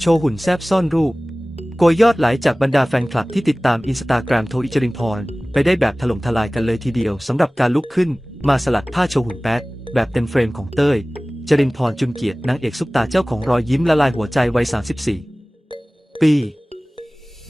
โชว์หุ่นแซบซ่อนรูป โกยยอดไหลจากบรรดาแฟนคลับที่ติดตามอินสตาแกรมโทอิจรินพร ไปได้แบบถล่มทลายกันเลยทีเดียวสำหรับการลุกขึ้น มาสลัดผ้าโชว์หุ่นแป๊ดแบบเต็มเฟรมของเต้ย จรินพรจุนเกียรตินางเอกซุปตาเจ้าของรอยยิ้มละลายหัวใจวัย 34 ปี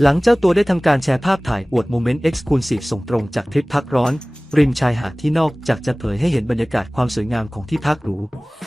หลังเจ้าตัวได้ทำการแชร์ภาพถ่ายอวดโมเมนต์เอ็กซ์คลูซีฟส่งตรงจากทริปพักร้อน ริมชายหาดที่นอกจากจะเผยให้เห็นบรรยากาศความสวยงามของที่พักหรู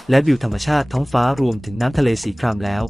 และวิวธรรมชาติท้องฟ้ารวมถึงน้ำทะเลสีครามแล้ว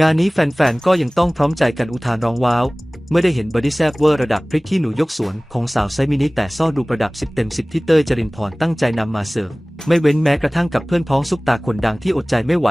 งานนี้แฟนๆ ก็ยังต้องพร้อมใจกันอุทานร้องว้าว เมื่อได้เห็นบอดี้แซบเวอร์ระดับพริกขี้หนูยกสวนของสาวไซมินิแต่ซ่อดูประดับ 10 เต็ม 10 ที่เต้ยจรินพรตั้งใจนำมาเสิร์ฟไม่เว้นแม้กระทั่งกับเพื่อนพ้องซุปตาคนดังที่อดใจไม่ไหว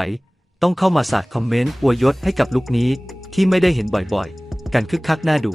ต้องเข้ามาสาดคอมเมนต์อวยยศให้กับลุคนี้ ที่ไม่ได้เห็นบ่อยๆ กันคึกคักน่าดู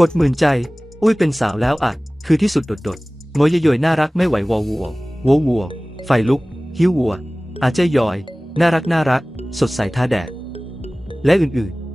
กดหมื่นใจ อุ้ยเป็นสาวแล้วอะ คือที่สุดโดดๆงอยยอยน่ารักไม่ไหววอวัววัววัวไฟลุกหิ้ววัวอาเจยอย น่ารักน่ารัก สดใสท่าแดด และอื่นๆ